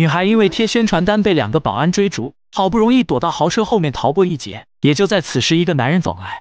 女孩因为贴宣传单被两个保安追逐，好不容易躲到豪车后面逃过一劫。也就在此时，一个男人走来。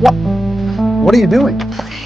What? What are you doing?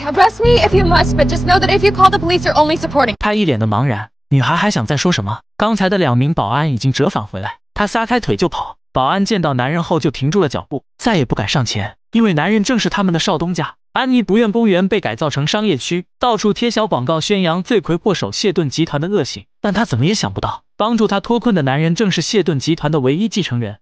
Arrest me if you must, but just know that if you call the police, you're only supporting. 他一脸的茫然。女孩还想再说什么，刚才的两名保安已经折返回来，她撒开腿就跑。保安见到男人后就停住了脚步，再也不敢上前，因为男人正是他们的少东家。安妮不愿公园被改造成商业区，到处贴小广告宣扬罪魁祸首谢顿集团的恶行，但她怎么也想不到，帮助她脱困的男人正是谢顿集团的唯一继承人。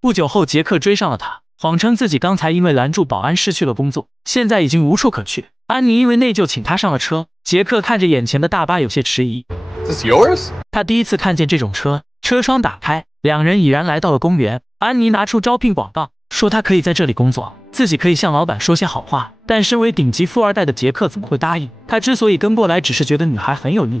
不久后，杰克追上了她，谎称自己刚才因为拦住保安失去了工作，现在已经无处可去。安妮因为内疚请他上了车。杰克看着眼前的大巴，有些迟疑。This yours？他第一次看见这种车，车窗打开，两人已然来到了公园。安妮拿出招聘广告，说他可以在这里工作，自己可以向老板说些好话。但身为顶级富二代的杰克怎么会答应？他之所以跟过来，只是觉得女孩很有意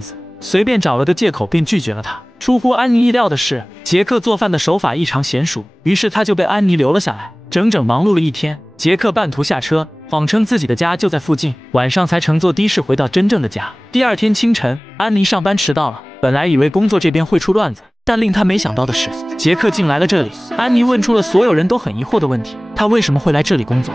思，随便找了个借口便拒绝了她。出乎安妮意料的是，杰克做饭的手法异常娴熟，于是他就被安妮留了下来。整整忙碌了一天，杰克半途下车。谎称自己的家就在附近，晚上才乘坐的士回到真正的家。第二天清晨，安妮上班迟到了。本来以为工作这边会出乱子，但令他没想到的是，杰克竟来了这里。安妮问出了所有人都很疑惑的问题：他为什么会来这里工作？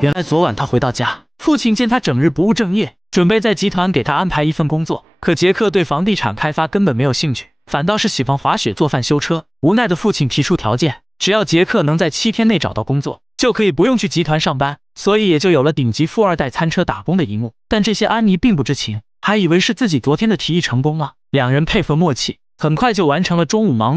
原来昨晚他回到家，父亲见他整日不务正业，准备在集团给他安排一份工作。可杰克对房地产开发根本没有兴趣，反倒是喜欢滑雪、做饭、修车。无奈的父亲提出条件，只要杰克能在七天内找到工作。就可以不用去集团上班，所以也就有了顶级富二代餐车打工的一幕。但这些安妮并不知情，还以为是自己昨天的提议成功了。两人配合默契，很快就完成了中午忙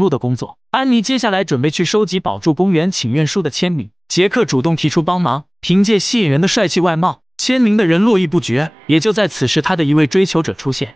碌的工作。安妮接下来准备去收集保住公园请愿书的签名，杰克主动提出帮忙。凭借吸引人的帅气外貌，签名的人络绎不绝。也就在此时，他的一位追求者出现。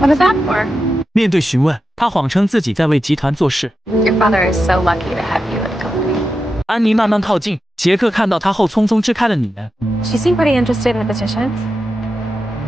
What is that for？面对询问，他谎称自己在为集团做事。Your father is so lucky to have you at the company。安妮慢慢靠近。杰克看到他后，匆匆支开了女人。She seemed pretty interested in the petitions.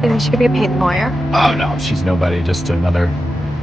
Maybe she could be a paid lawyer. Oh no, she's nobody, just another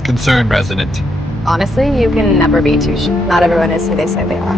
concerned resident. Honestly, you can never be too sure. Not everyone is who they say they are.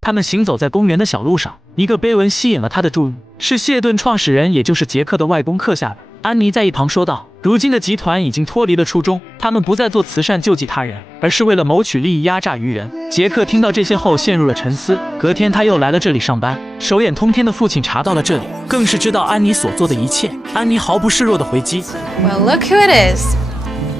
他们行走在公园的小路上，一个碑文吸引了他的注意，是谢顿创始人，也就是杰克的外公刻下的。安妮在一旁说道：“如今的集团已经脱离了初衷，他们不再做慈善救济他人，而是为了谋取利益压榨愚人。”杰克听到这些后陷入了沉思。隔天他又来了这里上班，手眼通天的父亲查到了这里，更是知道安妮所做的一切。安妮毫不示弱的回击：“Well, look who it is,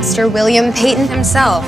Mr. William Payton himself.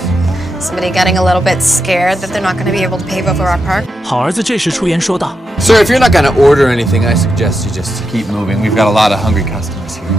Somebody getting a little bit scared that they're not going to be able to pave over our park.” 好儿子这时出言说道。Sir, if you're not going to order anything, I suggest you just keep moving. We've got a lot of hungry customers here.